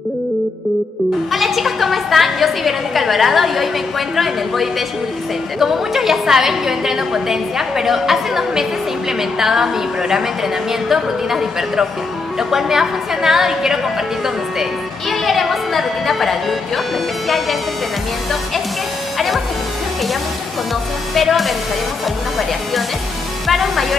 Hola chicas, ¿cómo están? Yo soy Verónica Alvarado y hoy me encuentro en el Body Tech Multicenter. Como muchos ya saben, yo entreno potencia, pero hace unos meses he implementado a mi programa de entrenamiento rutinas de hipertrofia, lo cual me ha funcionado y quiero compartir con ustedes. Y hoy haremos una rutina para glúteos. Lo especial de este entrenamiento es que haremos ejercicios que ya muchos conocen, pero realizaremos algunas variaciones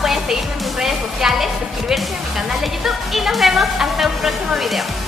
Pueden seguirme en mis redes sociales, suscribirse a mi canal de YouTube y nos vemos hasta un próximo video.